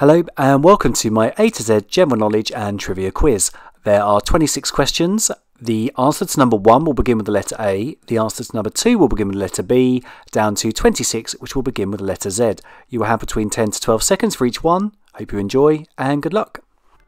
Hello and welcome to my A to Z general knowledge and trivia quiz. There are 26 questions. The answer to number 1 will begin with the letter A, the answer to number 2 will begin with the letter B, down to 26 which will begin with the letter Z. You will have between 10 to 12 seconds for each one. Hope you enjoy and good luck.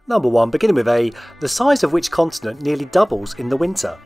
Number 1, beginning with A, the size of which continent nearly doubles in the winter?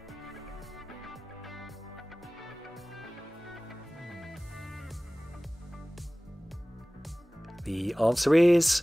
The answer is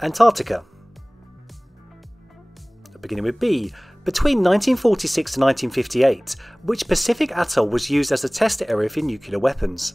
Antarctica. Beginning with B. Between 1946 to 1958, which Pacific atoll was used as a test area for nuclear weapons?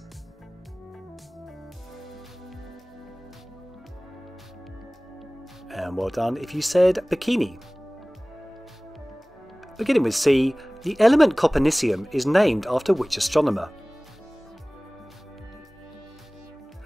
And well done if you said bikini. Beginning with C, the element copernicium is named after which astronomer?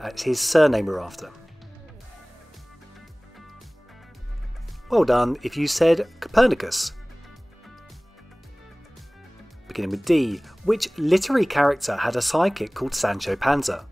That's his surname we're after. Well done if you said Copernicus. Beginning with D, which literary character had a sidekick called Sancho Panza?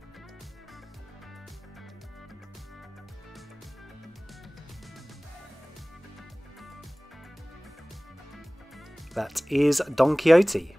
That is Don Quixote.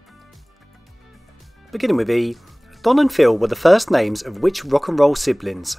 Beginning with E, Don and Phil were the first names of which rock and roll siblings?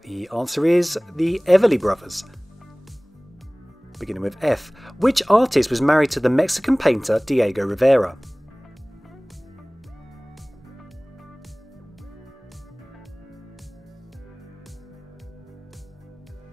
The answer is the Everly Brothers. Beginning with F. Which artist was married to the Mexican painter Diego Rivera?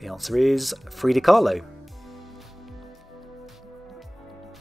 The answer is Frida Kahlo.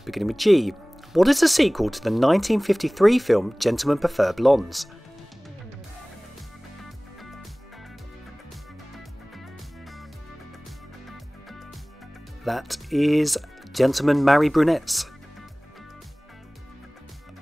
Beginning with G. What is the sequel to the 1953 film Gentlemen Prefer Blondes? That is Gentlemen Marry Brunettes.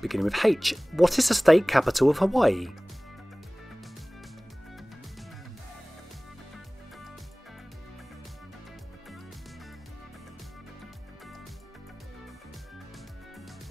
Beginning with H. What is the state capital of Hawaii?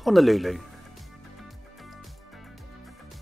Honolulu.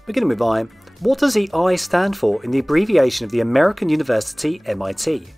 Beginning with I, what does the I stand for in the abbreviation of the American University MIT?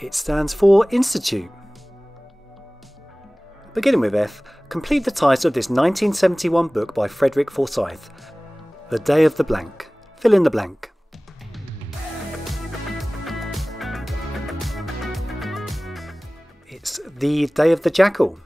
It stands for Institute. Beginning with F, complete the title of this 1971 book by Frederick Forsyth, The Day of the Blank. Fill in the blank. The Day of the Jackal.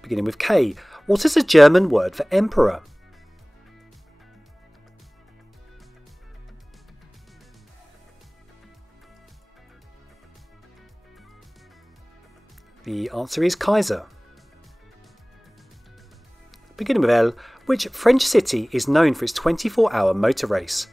Beginning with K, what is a German word for emperor? The answer is Kaiser. Beginning with L, which French city is known for its 24 hour motor race?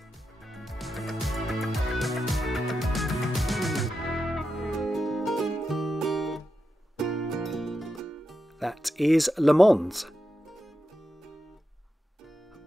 Is Le Mans.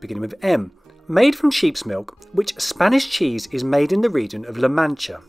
Beginning with M, made from sheep's milk, which Spanish cheese is made in the region of La Mancha?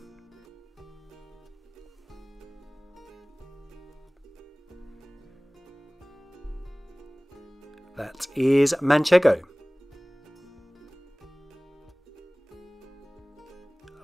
That is Manchego.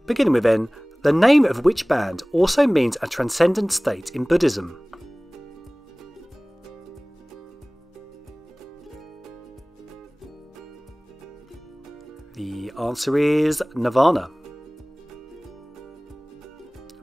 Beginning with N, the name of which band also means a transcendent state in Buddhism? The answer is Nirvana.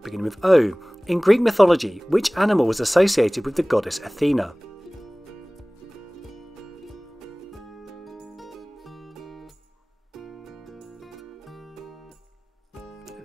Beginning with O, in Greek mythology, which animal was associated with the goddess Athena?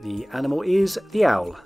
The animal is the owl.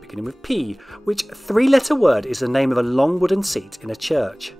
Beginning with P, which three letter word is the name of a long wooden seat in a church?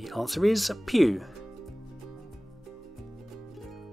The answer is Pew.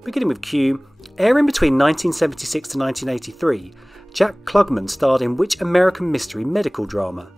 Beginning with Q, airing between 1976 to 1983, Jack Klugman starred in which American mystery medical drama?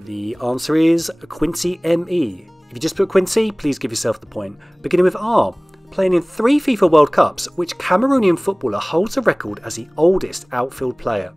The answer is Quincy M.E. If you just put Quincy, please give yourself the point. Beginning with R, playing in three FIFA World Cups, which Cameroonian footballer holds a record as the oldest outfield player?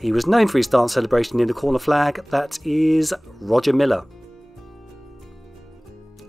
He was known for his dance celebration in the corner flag. That is Roger Milla.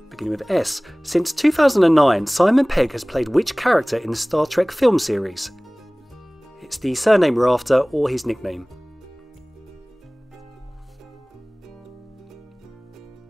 Beginning with S. Since 2009, Simon Pegg has played which character in the Star Trek film series? It's the surname we're after or his nickname.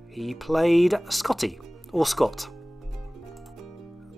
He played Scotty, or Scott.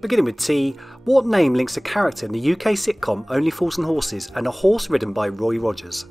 Beginning with T, what name links a character in the UK sitcom Only Fools and Horses and a horse ridden by Roy Rogers?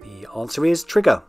The answer is Trigger.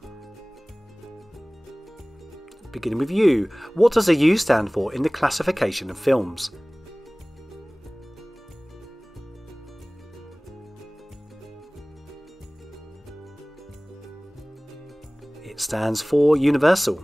Beginning with U, what does a U stand for in the classification of films? Stands for Universal.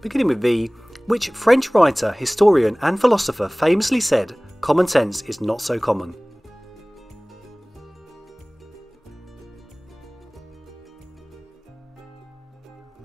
Beginning with V, which French writer, historian, and philosopher famously said, common sense is not so common?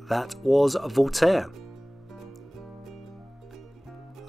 That was Voltaire.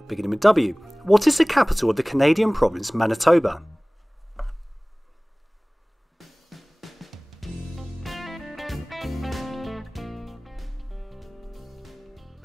Beginning with W, what is the capital of the Canadian province Manitoba?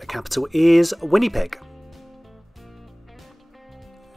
Capital is Winnipeg.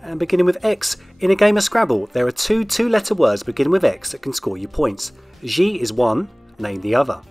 And beginning with X, in a game of Scrabble, there are two two letter words beginning with X that can score you points. G is one, name the other.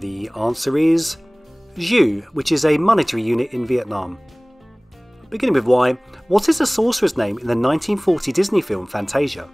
The answer is Xu, which is a monetary unit in Vietnam. Beginning with Y, what is the sorcerer's name in the 1940 Disney film Fantasia?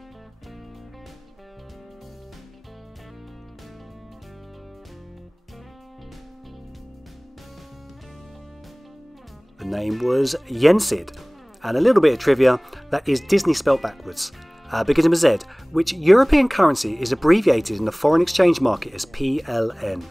Name was Yensid. And a little bit of trivia that is Disney spelt backwards. Uh, beginning with Z, which European currency is abbreviated in the foreign exchange market as PLN.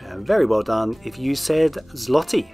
And very well done if you said Zloty.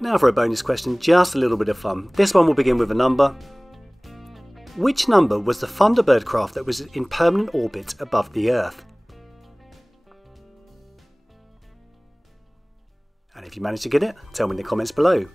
Now for a bonus question, just a little bit of fun. This one will begin with a number which number was the Thunderbird craft that was in permanent orbit above the Earth? And if you managed to get it, tell me in the comments below.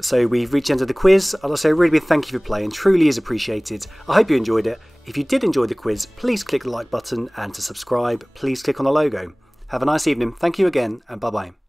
So we've reached the end of the quiz. I'll say a really big thank you for playing, truly is appreciated. I hope you enjoyed it. If you did enjoy the quiz, please click the like button and to subscribe, please click on the logo. Have a nice evening, thank you again, and bye bye.